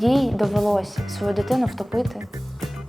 їй довелось свою дитину втопити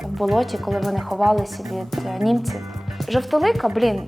в болоті, коли вони ховалися від е, німців. Жовтолика, блін,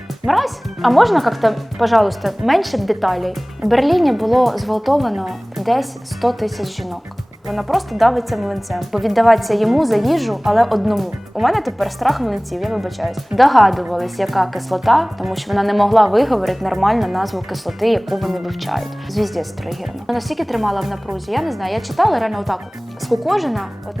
мразь. А можна як-то, пожалуйста, менше деталей? В Берліні було зґвалтовано десь 100 тисяч жінок. Вона просто давиться млинцем, бо віддаватися йому за їжу, але одному. У мене тепер страх млинців, я вибачаюсь. Догадувались, яка кислота, тому що вона не могла виговорити нормально назву кислоти, яку вони вивчають. Звіздець тригерно. Вона стільки тримала в напрузі. Я не знаю. Я читала реально отак от. скукожена, от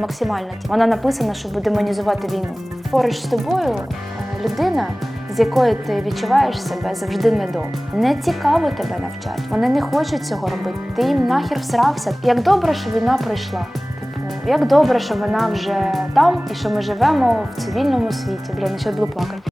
максимально. Вона написана, щоб демонізувати війну. Поруч з тобою е, людина, з якою ти відчуваєш себе завжди недо. Не цікаво тебе навчати. Вони не хочуть цього робити. Ти їм нахер всрався. Як добре, що війна пройшла. Типу, як добре, що вона вже там і що ми живемо в цивільному світі. Блін, ще буду плакати.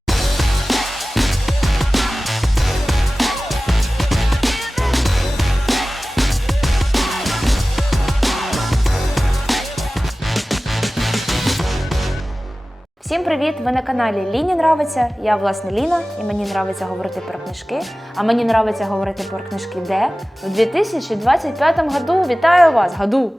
Привіт! Ви на каналі Ліні Нравиться. Я власне Ліна, і мені нравиться говорити про книжки. А мені нравиться говорити про книжки де? В 2025 году. Вітаю вас! Году!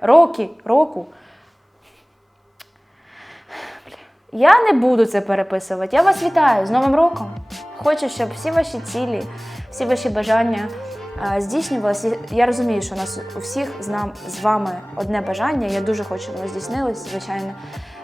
Роки, року. Я не буду це переписувати. Я вас вітаю з Новим роком. Хочу, щоб всі ваші цілі, всі ваші бажання здійснювалися. Я розумію, що у нас у всіх з нам з вами одне бажання. Я дуже хочу, щоб воно здійснилось, звичайно.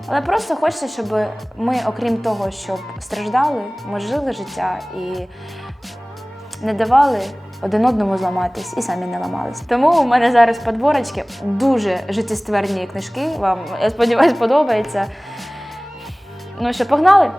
Але просто хочеться, щоб ми, окрім того, щоб страждали, ми жили життя і не давали один одному зламатись і самі не ламались. Тому у мене зараз подборочки дуже життєстверні книжки. Вам я сподіваюся, подобається. Ну що, погнали?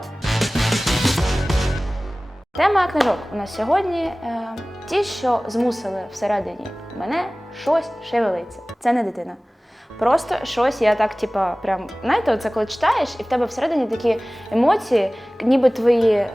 Тема книжок у нас сьогодні е, ті, що змусили всередині мене щось шевелиться. Це не дитина. Просто щось я так, типа, прям, знаєте, оце коли читаєш, і в тебе всередині такі емоції, ніби твої е,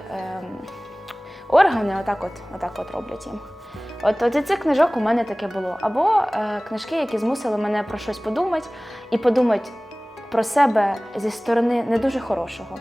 органи отак от, отак от роблять їм. От, от і цих книжок у мене таке було. Або е, книжки, які змусили мене про щось подумати і подумати про себе зі сторони не дуже хорошого.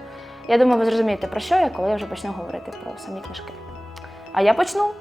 Я думаю, ви зрозумієте, про що я, коли я вже почну говорити про самі книжки. А я почну.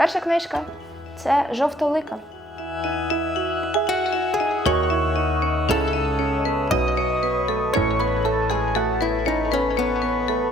Перша книжка це жовтолика.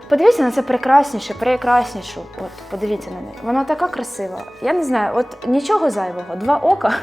Подивіться на це прекрасніше, прекраснішу. От, подивіться на неї. Вона така красива. Я не знаю, от нічого зайвого. Два ока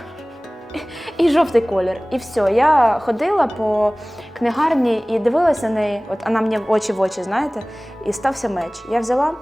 і жовтий колір. І все. Я ходила по книгарні і дивилася на неї. От вона мені в очі в очі, знаєте, і стався меч. Я взяла,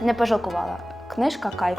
не пожалкувала. Книжка кайф.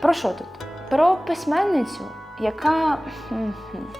Про що тут? Про письменницю, яка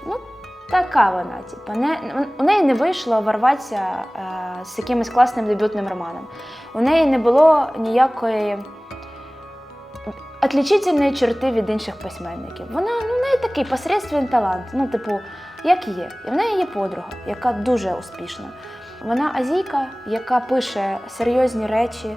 ну, така вона, типу, не, у неї не вийшло ворватися е, з якимось класним дебютним романом. У неї не було ніякої отлічительної черти від інших письменників. Вона ну, в неї такий посередственний талант, ну, типу, як є. І в неї є подруга, яка дуже успішна. Вона азійка, яка пише серйозні речі.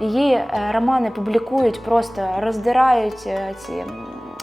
Її е, романи публікують, просто роздирають е, ці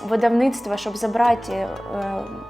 видавництва, щоб забрати е,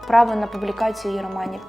право на публікацію її романів.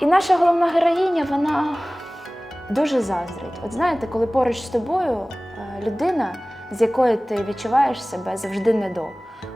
І наша головна героїня, вона дуже заздрить. От знаєте, коли поруч з тобою людина, з якою ти відчуваєш себе завжди недо.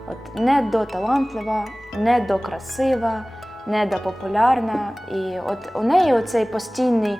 От недоталантлива, недокрасива, недопопулярна. І от у неї оцей постійний,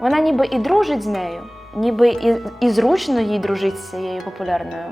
вона ніби і дружить з нею, ніби і, і зручно їй дружить з цією популярною.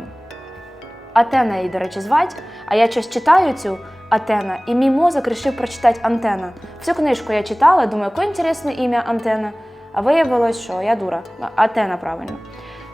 Атена її, до речі, звать, а я щось читаю цю Атена, і мій мозок вирішив прочитати Антена. Цю книжку я читала, думаю, яке інтересне ім'я Антена. А виявилось, що я дура. Атена правильно.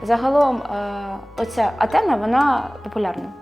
Загалом, е, оця Атена, вона популярна.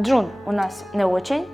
Джун у нас не очень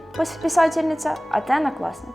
писательниця, Атена класна.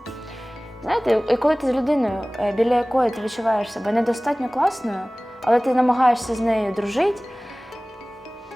Знаєте, і коли ти з людиною, е, біля якої ти відчуваєш себе недостатньо класною, але ти намагаєшся з нею дружити,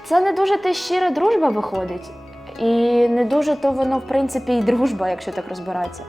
це не дуже ти щира дружба виходить. І не дуже то воно, в принципі, і дружба, якщо так розбиратися.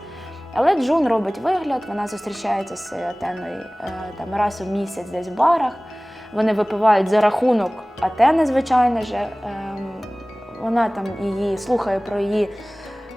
Але Джун робить вигляд, вона зустрічається з Атеною е, там, раз у місяць десь в барах. Вони випивають за рахунок Атени, звичайно ж. Вона там її слухає про її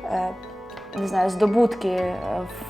е, не знаю, здобутки е,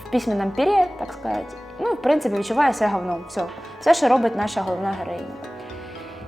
в письменному пірі, так сказати. Ну, в принципі, відчуває все говном. Все. Все, що робить наша головна героїня.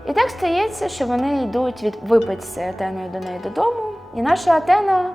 І так стається, що вони йдуть від випити з Атеною до неї додому. І наша Атена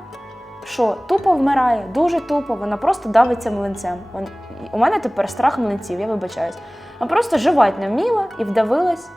що тупо вмирає, дуже тупо, вона просто давиться млинцем. Вон- У мене тепер страх млинців, я вибачаюсь. Вона просто жувати не вміла і вдавилась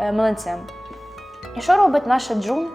е, млинцем. І що робить наша Джун?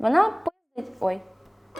Вона пиздить, ой,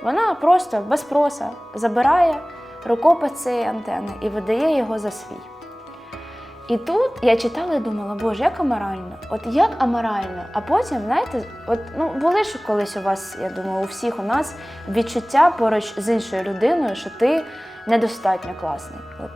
вона просто без спроса забирає рукопис цієї антени і видає його за свій. І тут я читала і думала, боже, як аморально, от як аморально. А потім, знаєте, от ну були ж колись у вас, я думаю, у всіх у нас відчуття поруч з іншою людиною, що ти недостатньо класний. От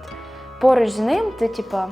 поруч з ним ти, типа,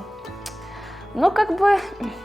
ну як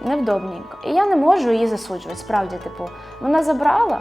невдобненько. І я не можу її засуджувати. Справді, типу, вона забрала.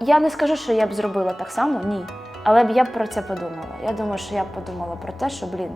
Я не скажу, що я б зробила так само, ні. Але б я б про це подумала. Я думаю, що я б подумала про те, що, блін,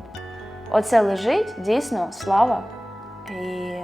оце лежить, дійсно, слава. І,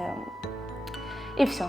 і все.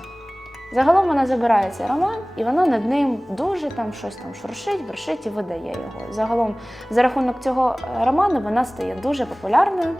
Загалом вона забирає цей роман, і вона над ним дуже там щось там шуршить, вершить і видає його. Загалом, за рахунок цього е, роману, вона стає дуже популярною.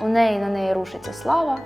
У неї на неї рушиться слава.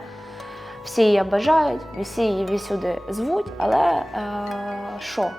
Всі її бажають, всі її всюди звуть, але е, що?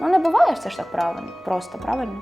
Ну не буває все ж так правильно, просто правильно.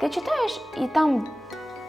Ти читаєш, і там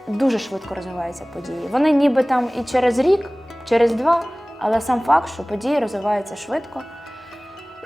дуже швидко розвиваються події. Вони ніби там і через рік, через два, але сам факт, що події розвиваються швидко.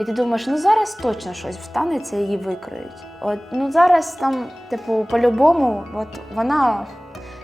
І ти думаєш, ну зараз точно щось встанеться і її викриють. От ну зараз там, типу, по-любому, от вона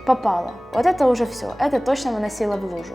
попала. От це вже все. Це точно вона сіла в лужу.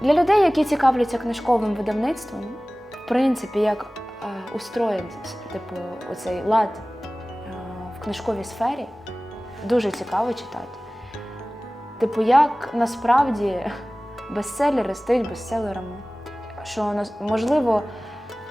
Для людей, які цікавляться книжковим видавництвом, в принципі, як устроєн типу, оцей лад е, в книжковій сфері, дуже цікаво читати. Типу, як насправді бестселери стають бестселерами. Що можливо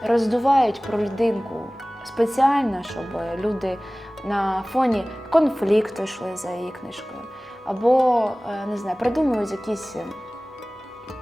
роздувають про людинку спеціально, щоб люди на фоні конфлікту йшли за її книжкою. Або, е, не знаю, придумують якісь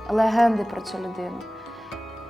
легенди про цю людину.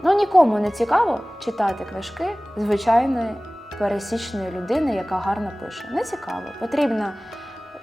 Ну, нікому не цікаво читати книжки звичайної пересічної людини, яка гарно пише. Не цікаво. Потрібна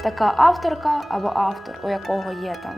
така авторка або автор, у якого є там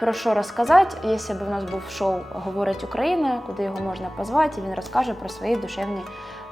про що розказати. Якщо б у нас був шоу Говорить Україна, куди його можна позвати, і він розкаже про свої душевні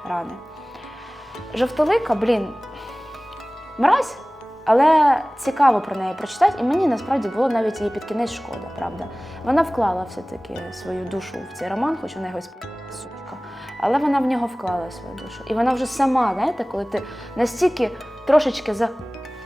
рани. Жовтолика, блін, мразь, але цікаво про неї прочитати. І мені насправді було навіть її під кінець шкода, правда. Вона вклала все-таки свою душу в цей роман, хоч вона його сучка. Але вона в нього вклала свою душу. І вона вже сама, знаєте, коли ти настільки трошечки за...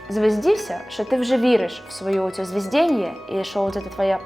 звездівся, що ти вже віриш в свою цю звіздіння, і що от це твоя,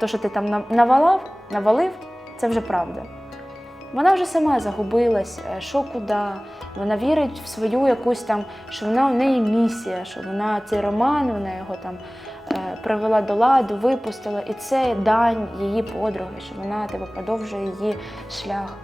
то, що ти там навалав, навалив, це вже правда. Вона вже сама загубилась, е, що куди. Вона вірить в свою якусь там, що вона в неї місія, що вона цей роман, вона його там е, привела до ладу, випустила, і це дань її подруги, що вона тебе продовжує її шлях.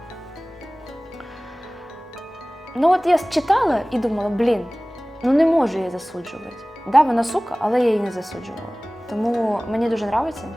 Ну от я читала і думала, блін, ну не можу її засуджувати. Да, вона сука, але я її не засуджувала. Тому мені дуже подобається.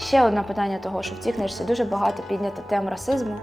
Ще одне питання того, що в цій книжці дуже багато піднято тем расизму,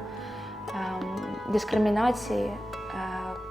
ем, дискримінації е,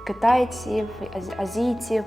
китайців, азійців,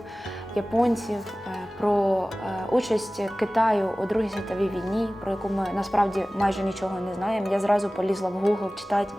японців, е, про е, участь Китаю у Другій світовій війні, про яку ми насправді майже нічого не знаємо. Я зразу полізла в Google читати.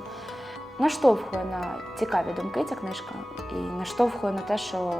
Наштовхує на цікаві думки ця книжка і наштовхує на те, що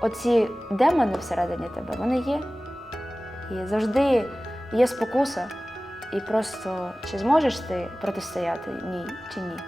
оці демони всередині тебе, вони є. І завжди є спокуса, і просто чи зможеш ти протистояти ні чи ні.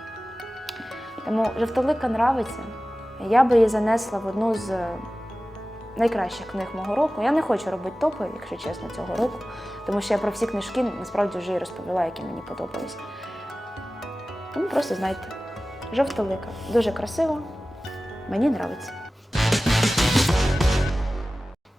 Тому жовтолика нравиться. Я би її занесла в одну з найкращих книг мого року. Я не хочу робити топи, якщо чесно, цього року, тому що я про всі книжки насправді вже і розповіла, які мені подобались. Тому просто знайте, жовтолика. Дуже красиво, мені нравиться.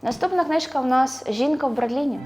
Наступна книжка у нас Жінка в Берліні.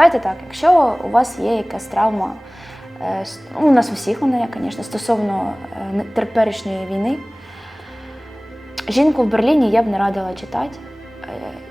Давайте так, якщо у вас є якась травма, е, ну, у нас у всіх вона є, звісно, стосовно е, теперішньої війни, жінку в Берліні я б не радила читати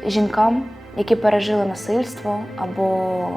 е, жінкам, які пережили насильство, або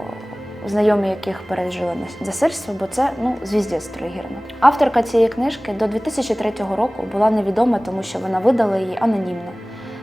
знайомі, яких пережили насильство, бо це ну, звіздець тригерно. Авторка цієї книжки до 2003 року була невідома, тому що вона видала її анонімно.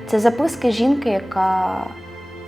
Це записки жінки, яка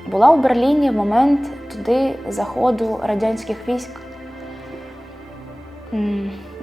була у Берліні в момент туди заходу радянських військ.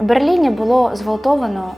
У Берліні було зґвалтовано,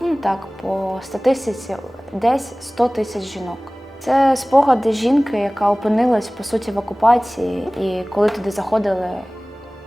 ну так, по статистиці, десь 100 тисяч жінок. Це спогади жінки, яка опинилась по суті в окупації, і коли туди заходили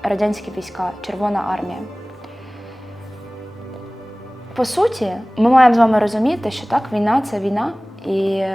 радянські війська, Червона армія. По суті, ми маємо з вами розуміти, що так, війна це війна, і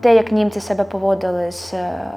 те, як німці себе поводили з е,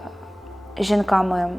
жінками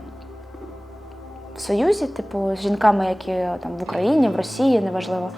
в Союзі, типу з жінками, які там в Україні, в Росії, неважливо,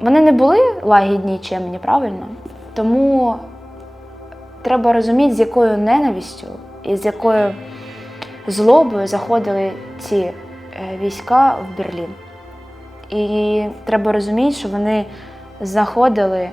вони не були лагідні і чемні, правильно? Тому треба розуміти, з якою ненавистю і з якою злобою заходили ці е, війська в Берлін. І треба розуміти, що вони заходили,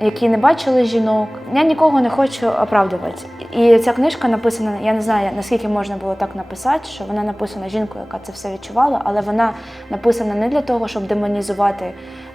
які не бачили жінок. Я нікого не хочу оправдувати. І ця книжка написана, я не знаю, наскільки можна було так написати, що вона написана жінкою, яка це все відчувала, але вона написана не для того, щоб демонізувати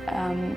ем,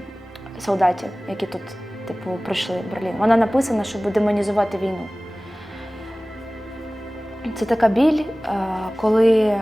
солдатів, які тут, типу, прийшли в Берлін. Вона написана, щоб демонізувати війну. Це така біль, е, коли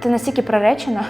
ти настільки приречена,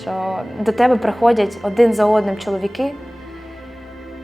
що до тебе приходять один за одним чоловіки,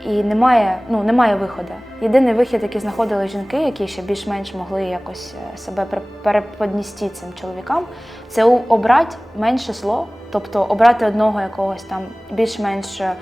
і немає, ну, немає виходу. Єдиний вихід, який знаходили жінки, які ще більш-менш могли якось е, себе пере- переподністи цим чоловікам, це обрати менше зло, тобто обрати одного якогось там більш-менш е,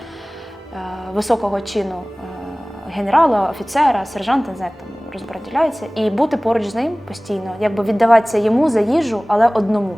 високого чину е, генерала, офіцера, сержанта, не знаю, там розподіляється, і бути поруч з ним постійно, якби віддаватися йому за їжу, але одному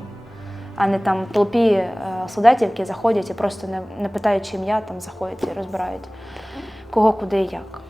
а не там толпі е, солдатів, які заходять і просто не, не питаючи ім'я, там заходять і розбирають кого, куди і як.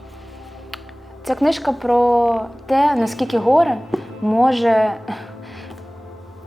Ця книжка про те, наскільки горе може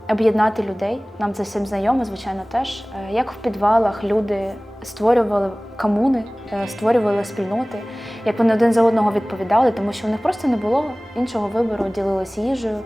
об'єднати людей. Нам це всім знайомо, звичайно, теж. Е, Як в підвалах люди створювали комуни, е, створювали спільноти, як вони один за одного відповідали, тому що в них просто не було іншого вибору, ділилися їжею,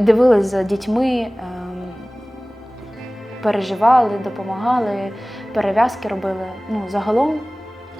дивились за дітьми. ем, переживали, допомагали, перев'язки робили. Ну, загалом,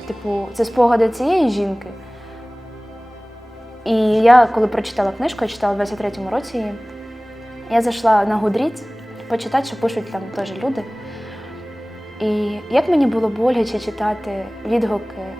типу, це спогади цієї жінки. І я, коли прочитала книжку, я читала в 23-му році я зайшла на Goodreads почитати, що пишуть там теж люди. І як мені було боляче читати відгуки е,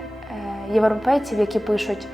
європейців, які пишуть,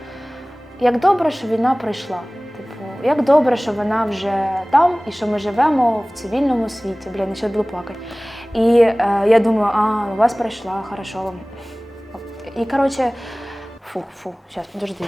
як добре, що війна пройшла. Типу, як добре, що вона вже там і що ми живемо в цивільному світі. Блін, ще буду плакати. І е, я думаю, а, у вас пройшла, хорошо вам. І коротше, фу, фу, зараз, подожди.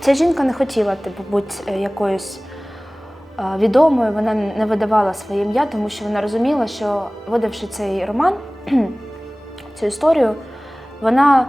Ця жінка не хотіла типу, бути е, якоюсь відомою, вона не видавала своє ім'я, тому що вона розуміла, що видавши цей роман, цю історію, вона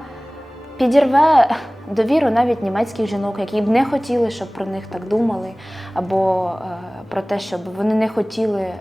підірве довіру навіть німецьких жінок, які б не хотіли, щоб про них так думали, або е, про те, щоб вони не хотіли. е,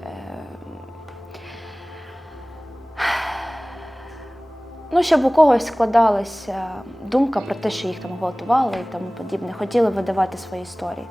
Ну, щоб у когось складалася думка про те, що їх там гвалтували і тому подібне, хотіли видавати свої історії.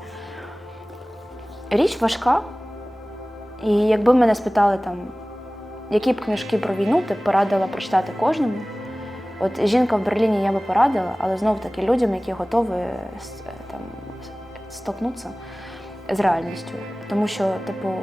Річ важка, і якби мене спитали, там, які б книжки про війну ти б порадила прочитати кожному, от жінка в Берліні я би порадила, але знов таки людям, які готові там, столкнутися з реальністю. Тому що, типу,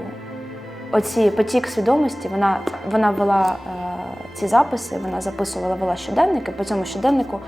оці потік свідомості, вона, вона вела е, ці записи, вона записувала, вела щоденники, по цьому щоденнику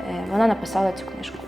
е, вона написала цю книжку.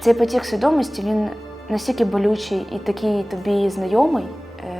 Цей потік свідомості він настільки болючий і такий тобі знайомий,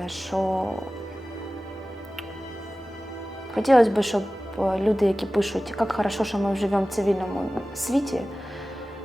е, що хотілося б, щоб е, люди, які пишуть, як хорошо, що ми живемо в цивільному світі,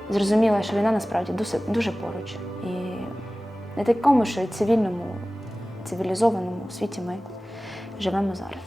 зрозуміли, що війна насправді дуже, дуже поруч. І не такому, що і цивільному, цивілізованому світі ми живемо зараз.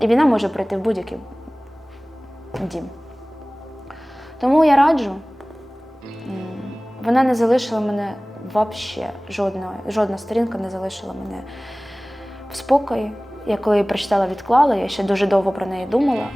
І війна може прийти в будь-який дім. Тому я раджу, вона не залишила мене взагалі, жодна, жодна сторінка не залишила мене в спокої. Я коли її прочитала, відклала, я ще дуже довго про неї думала.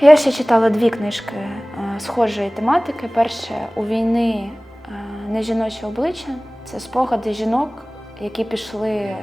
Я ще читала дві книжки е, схожої тематики. Перше у війни е, не жіноче обличчя це спогади жінок, які пішли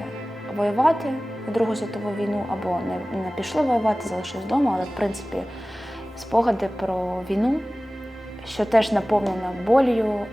воювати у Другу світову війну або не, не пішли воювати, залишились вдома, але в принципі спогади про війну, що теж наповнена болью, е,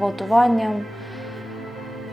гвалтуванням.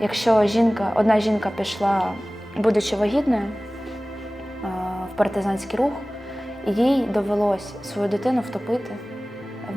Якщо жінка, одна жінка пішла, будучи вагітною, е, в партизанський рух, і їй довелось свою дитину втопити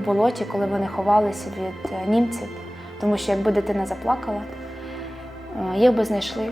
в болоті, коли вони ховалися від е, німців, тому що якби дитина заплакала, е, їх би знайшли,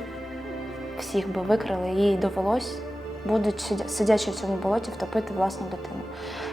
всіх би викрили, їй довелось, сидя- сидячи в цьому болоті, втопити власну дитину.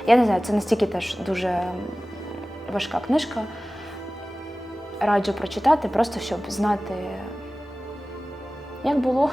Я не знаю, це настільки теж дуже важка книжка. Раджу прочитати, просто щоб знати, як було.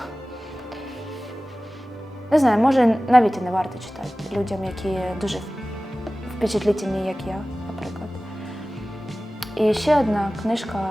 Не знаю, може навіть і не варто читати людям, які дуже впечатлительні, як я, наприклад. І ще одна книжка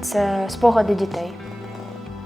це спогади дітей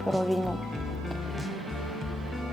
про війну.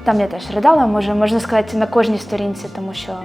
Там я теж ридала, може, можна сказати, на кожній сторінці, тому що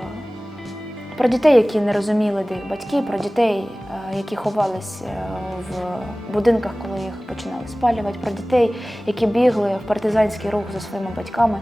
про дітей, які не розуміли, де їх батьки, про дітей, е, які ховались е, в будинках, коли їх починали спалювати, про дітей, які бігли в партизанський рух за своїми батьками.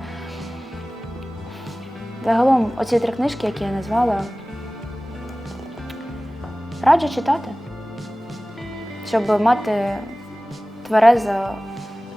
Загалом, оці три книжки, які я назвала, раджу читати, щоб мати тверезе,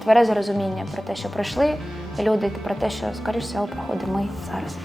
тверезе розуміння про те, що пройшли люди, про те, що, скоріш всього, проходимо ми зараз.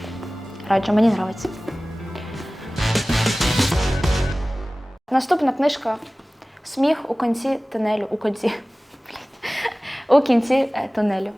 Раджу, мені подобається. Наступна книжка Сміх у кінці тунелю. У кінці. У кінці е, тунелю.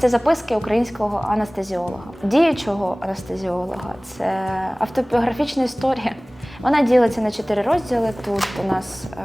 Це записки українського анестезіолога. Діючого анестезіолога це автобіографічна історія. Вона ділиться на чотири розділи. Тут у нас е,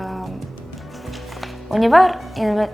універ,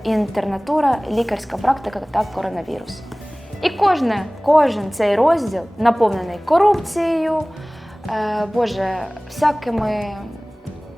інтернатура, лікарська практика та коронавірус. І кожне, кожен цей розділ наповнений корупцією, е, Боже, всякими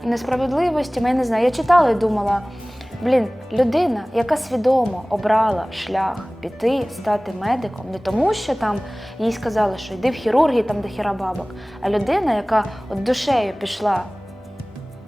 несправедливостями. Я не знаю. Я читала і думала, блін, людина, яка свідомо обрала шлях піти, стати медиком, не тому, що там їй сказали, що йди в хірургію, там до хіра бабок, а людина, яка от душею пішла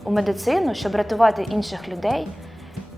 у медицину, щоб рятувати інших людей,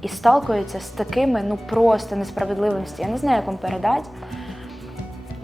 і сталкується з такими ну просто несправедливостями. Я не знаю, як вам передати.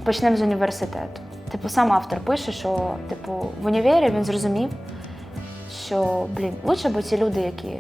Почнемо з університету. Типу, сам автор пише, що типу, в універі він зрозумів, що блін, лучше б ці люди, які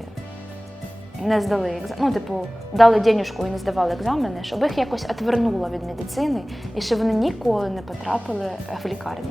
не здали екзамен, ну, типу, дали денюжку і не здавали екзамени, щоб їх якось отвернуло від медицини і щоб вони ніколи не потрапили в лікарні.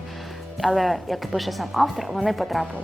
Але, як пише сам автор, вони потрапили.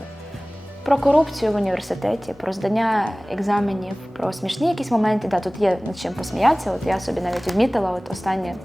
Про корупцію в університеті, про здання екзаменів, про смішні якісь моменти. Да, тут є над чим посміятися. От я собі навіть відмітила, от останнє.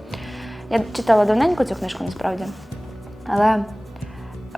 Я читала давненько цю книжку насправді. Але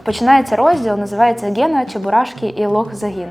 починається розділ, називається Гена, Чебурашки і Лох Загін.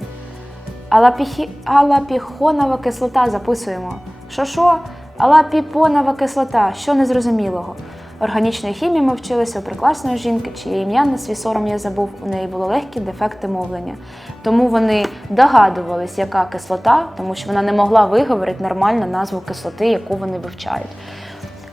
Алапіхонова кислота записуємо. Що що? Алапіпонова кислота, що незрозумілого. Органічної хімії ми вчилися у прекрасної жінки, чиє ім'я на свій сором я забув. У неї були легкі дефекти мовлення. Тому вони догадувались, яка кислота, тому що вона не могла виговорити нормально назву кислоти, яку вони вивчають.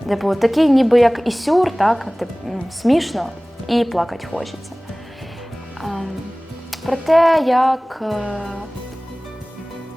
Типу, такий ніби як ісюр, так, тип, м, смішно і плакати хочеться. Ем, Про те, як е,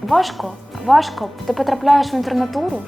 важко, важко, ти потрапляєш в інтернатуру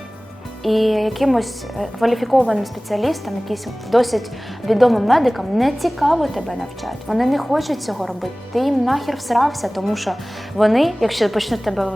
і якимось е, кваліфікованим спеціалістам, якимось досить відомим медикам не цікаво тебе навчати. Вони не хочуть цього робити. Ти їм нахер всрався, тому що вони, якщо почнуть тебе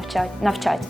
навчати,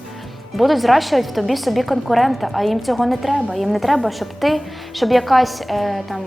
будуть зращувати в тобі собі конкурента, а їм цього не треба. Їм не треба, щоб ти, щоб якась е, там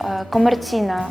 е, комерційна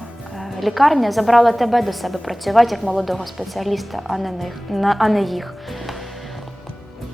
е, лікарня забрала тебе до себе працювати як молодого спеціаліста, а не, них, на- а не їх.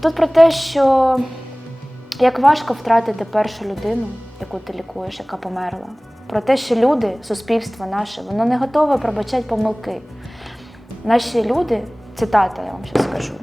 Тут про те, що як важко втратити першу людину, яку ти лікуєш, яка померла. Про те, що люди, суспільство наше, воно не готове пробачати помилки. Наші люди, цитата, я вам ще скажу,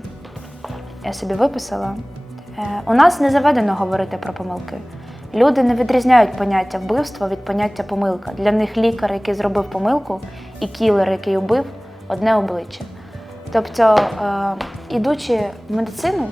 я собі виписала. «Е, У нас не заведено говорити про помилки. Люди не відрізняють поняття вбивства від поняття помилка. Для них лікар, який зробив помилку, і кілер, який убив, одне обличчя. Тобто, е, ідучи в медицину,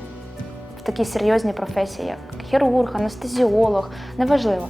в такі серйозні професії, як хірург, анестезіолог, неважливо,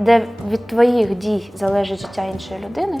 де від твоїх дій залежить життя іншої людини,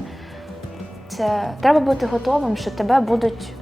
це треба бути готовим, що тебе будуть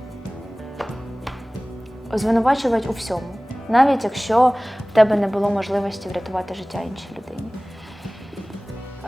звинувачувати у всьому, навіть якщо в тебе не було можливості врятувати життя іншій людині.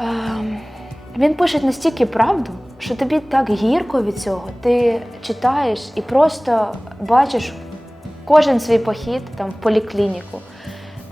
Ем, Він пише настільки правду, що тобі так гірко від цього. Ти читаєш і просто бачиш кожен свій похід там, в поліклініку,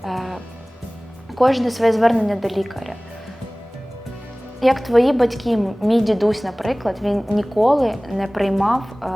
е, кожне своє звернення до лікаря. Як твої батьки, мій дідусь, наприклад, він ніколи не приймав е,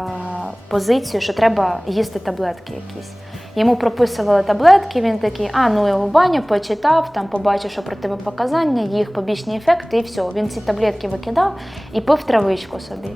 позицію, що треба їсти таблетки якісь. Йому прописували таблетки, він такий, а ну його баню почитав, там побачив, що противопоказання, їх побічні ефекти, і все. Він ці таблетки викидав і пив травичку собі.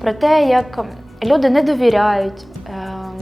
Про те, як люди не довіряють. Ем,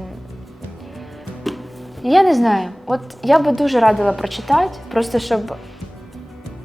я не знаю, от я би дуже радила прочитати, просто щоб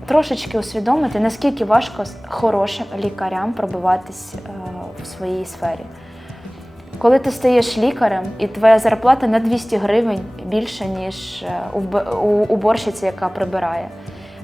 трошечки усвідомити, наскільки важко хорошим лікарям пробиватись е, в своїй сфері. Коли ти стаєш лікарем і твоя зарплата на 200 гривень більше, ніж е, у уборщиці, яка прибирає.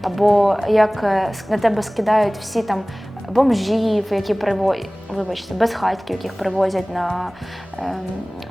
Або як е, на тебе скидають всі там бомжів, які привозять, вибачте, безхатьків, яких привозять на ем,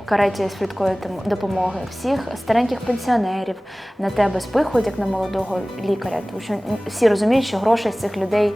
кареті з швидкої допомоги, всіх стареньких пенсіонерів на тебе спихують, як на молодого лікаря, тому що всі розуміють, що грошей з цих людей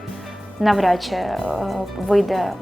навряд чи е, вийде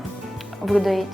видають.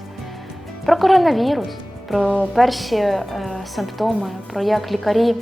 Про коронавірус, про перші е, симптоми, про як лікарі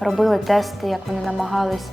робили тести, як вони намагались,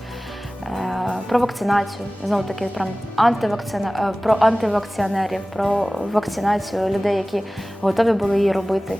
про вакцинацію, знову таки про, антивакцина, е, про антивакціонерів, про вакцинацію людей, які готові були її робити,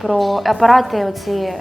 про апарати оці е,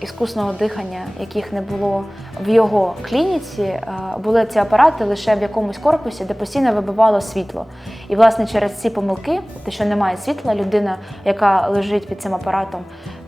іскусного дихання, яких не було в його клініці. е, Були ці апарати лише в якомусь корпусі, де постійно вибивало світло. І, власне, через ці помилки, те, що немає світла, людина, яка лежить під цим апаратом,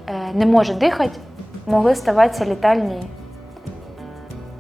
е, не може дихати, могли ставатися літальні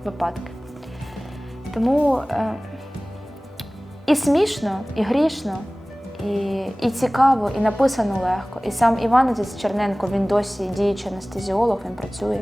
випадки. Тому е, і смішно, і грішно, і, і цікаво, і написано легко. І сам Іван Отець Черненко, він досі діючий анестезіолог, він працює.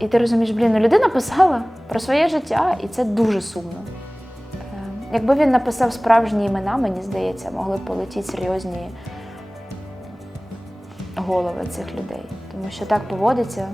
І ти розумієш, блін, ну людина писала про своє життя, і це дуже сумно. Е, Якби він написав справжні імена, мені здається, могли б полетіти серйозні голови цих людей. Тому що так поводиться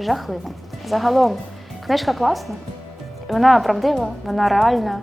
жахливо. Загалом, книжка класна, вона правдива, вона реальна.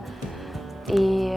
І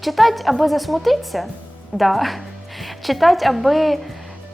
читати, аби засмутитися, да. читати, аби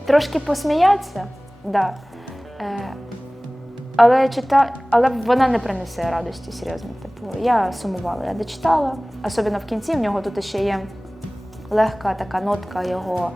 трошки посміятися, да. Е, але, чита... але вона не принесе радості, серйозно. Типу, я сумувала, я дочитала, особливо в кінці, в нього тут ще є легка така нотка його,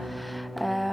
е,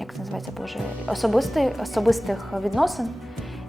як це називається, Боже, особисти, особистих відносин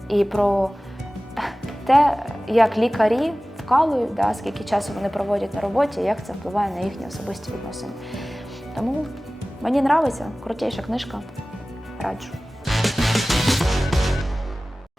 і про те, як лікарі вкалують, да, скільки часу вони проводять на роботі, як це впливає на їхні особисті відносини. Тому мені подобається, крутіша книжка. Раджу.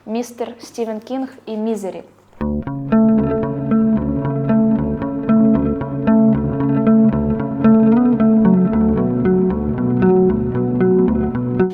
Містер Стівен Кінг і Мізері.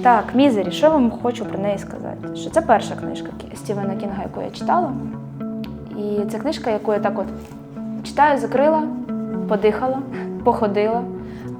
Так, Мізері, що я вам хочу про неї сказати? Що це перша книжка Стівена Кінга, яку я читала. І це книжка, яку я так от читаю, закрила, подихала, походила.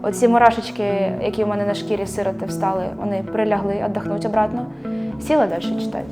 Оці мурашечки, які у мене на шкірі сироти встали, вони прилягли, віддохнуть обратно. Сіла далі читати.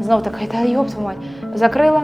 Знов така, та йоп, мать. Закрила,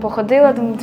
походила, думаю,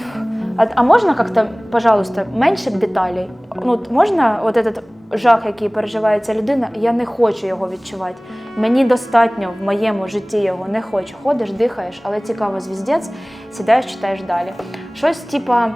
а, а можна як-то, пожалуйста, менше деталей? Ну, можна от этот жах, який переживає ця людина, я не хочу його відчувати. Мені достатньо в моєму житті його не хочу. Ходиш, дихаєш, але цікаво, звіздець, сідаєш, читаєш далі. Щось типа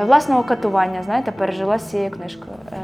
е, власного катування, знаєте, пережила з цією книжкою. Е,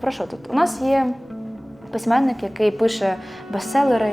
про що тут? У нас є письменник, який пише бестселери,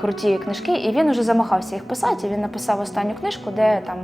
круті книжки, і він уже замахався їх писати. Він написав останню книжку, де там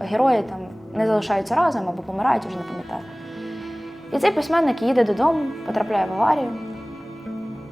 е, герої там не залишаються разом або помирають, вже не пам'ятаю. І цей письменник їде додому, потрапляє в аварію,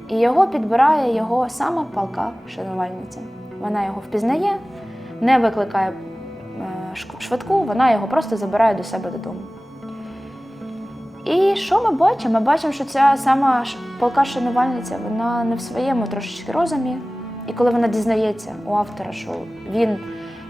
і його підбирає його сама палка шанувальниця. Вона його впізнає, не викликає е, швидку, вона його просто забирає до себе додому. І що ми бачимо? Ми бачимо, що ця сама палка шанувальниця, вона не в своєму трошечки розумі. І коли вона дізнається у автора, що він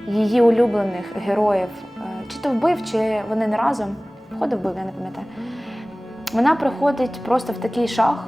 її улюблених героїв е, чи то вбив, чи вони не разом, походу вбив, я не пам'ятаю. Вона приходить просто в такий шах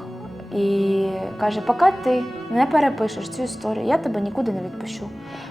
і каже: поки ти не перепишеш цю історію, я тебе нікуди не відпущу.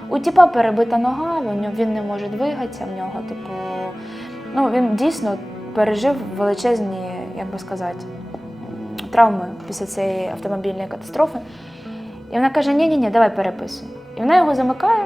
У тіпа перебита нога, він не може двигатися, в нього, типу, ну він дійсно пережив величезні, як би сказати, травми після цієї автомобільної катастрофи. І вона каже: ні ні ні давай переписуй. І вона його замикає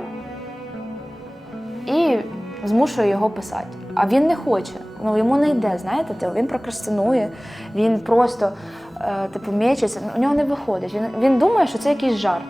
і змушує його писати. А він не хоче. Ну йому не йде, знаєте, він прокрастинує, він просто е, типу мечеться. У нього не виходить. Він, він думає, що це якийсь жарт.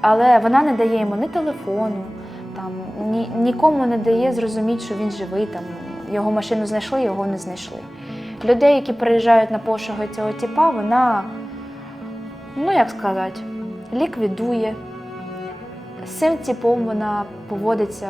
Але вона не дає йому ні телефону, там, ні, нікому не дає зрозуміти, що він живий, там, його машину знайшли, його не знайшли. Людей, які приїжджають на пошуки цього типа, вона, ну як сказати, ліквідує. З цим типом вона поводиться.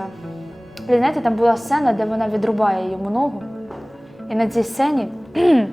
Блін, знаєте, там була сцена, де вона відрубає йому ногу. І на цій сцені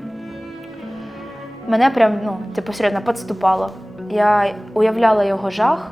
мене прям, ну, типу, серйозно підступало. Я уявляла його жах,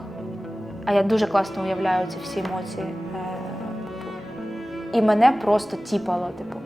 а я дуже класно уявляю ці всі емоції. Е, типу, І мене просто тіпало, типу.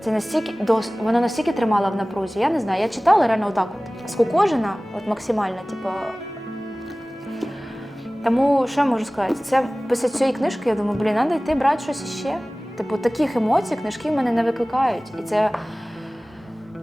Це настільки дос, воно настільки тримало в напрузі. Я не знаю. Я читала реально отак от. Скукожена, от максимально, типу. Тому що я можу сказати? Це після цієї книжки я думаю, блін, треба йти брати щось іще. Типу, таких емоцій книжки в мене не викликають. І це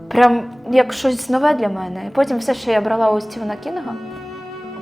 прям як щось нове для мене. І потім все, що я брала у Стівена Кінга,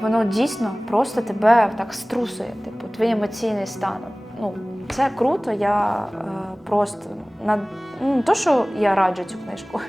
воно дійсно просто тебе так струсує, типу, твій емоційний стан. Ну, це круто, я е, просто на ну, то, що я раджу цю книжку.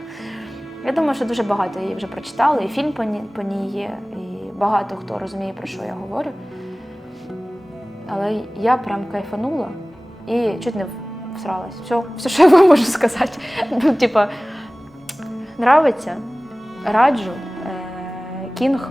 Я думаю, що дуже багато її вже прочитали, і фільм по ній, по ній є, і багато хто розуміє, про що я говорю. Але я прям кайфанула і чуть не всралась. Все, все, що я вам можу сказати. Ну, типа, нравиться, раджу. Е, Кінг,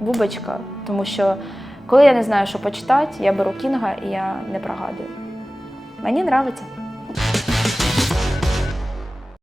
Бубочка, тому що коли я не знаю, що почитати, я беру Кінга і я не прогадую. Мені нравиться.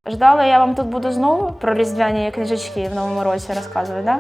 Ждали, я вам тут буду знову про різдвяні книжечки в новому році розказувати, да?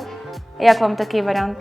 Як вам такий варіант?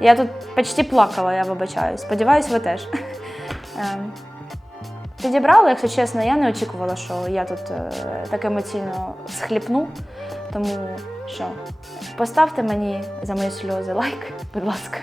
Я тут почти плакала, я вибачаю. Сподіваюсь, ви теж. Ем, Підібрала, якщо чесно, я не очікувала, що я тут е, так емоційно схліпну. Тому що поставте мені за мої сльози лайк, будь ласка.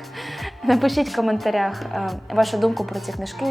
Напишіть в коментарях е, вашу думку про ці книжки.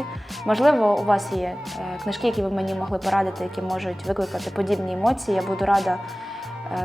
Можливо, у вас є е, книжки, які ви мені могли порадити, які можуть викликати подібні емоції. Я буду рада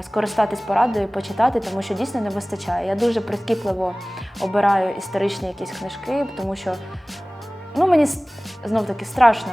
скористатись порадою, почитати, тому що дійсно не вистачає. Я дуже прискіпливо обираю історичні якісь книжки, тому що ну, мені знов таки страшно.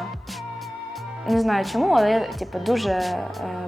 Не знаю чому, але я типу, дуже е,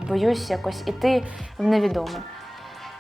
боюсь якось іти в невідоме.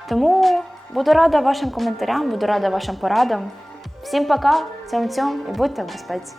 Тому буду рада вашим коментарям, буду рада вашим порадам. Всім пока, цьом цьом і будьте в безпеці.